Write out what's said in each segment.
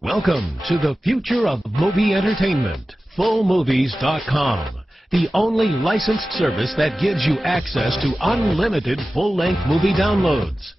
Welcome to the future of movie entertainment. FullMovies.com, the only licensed service that gives you access to unlimited full-length movie downloads.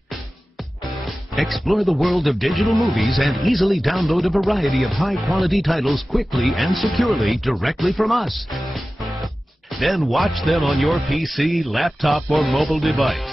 Explore the world of digital movies and easily download a variety of high-quality titles quickly and securely directly from us. Then watch them on your PC, laptop, or mobile device.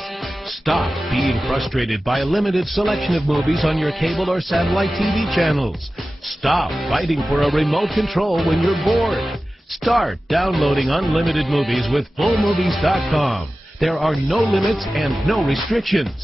Stop being frustrated by a limited selection of movies on your cable or satellite TV channels. Stop fighting for a remote control when you're bored. Start downloading unlimited movies with FullMovies.com. There are no limits and no restrictions.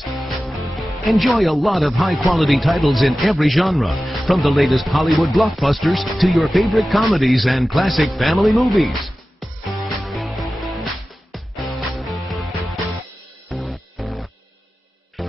Enjoy a lot of high-quality titles in every genre, from the latest Hollywood blockbusters to your favorite comedies and classic family movies.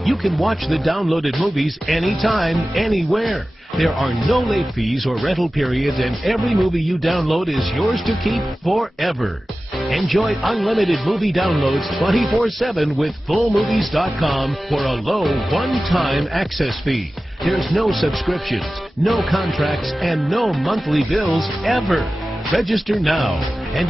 You can watch the downloaded movies anytime, anywhere. There are no late fees or rental periods, and every movie you download is yours to keep forever. Enjoy unlimited movie downloads 24-7 with FullMovies.com for a low one-time access fee. There's no subscriptions, no contracts, and no monthly bills ever. Register now and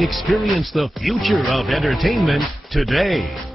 experience the future of entertainment today.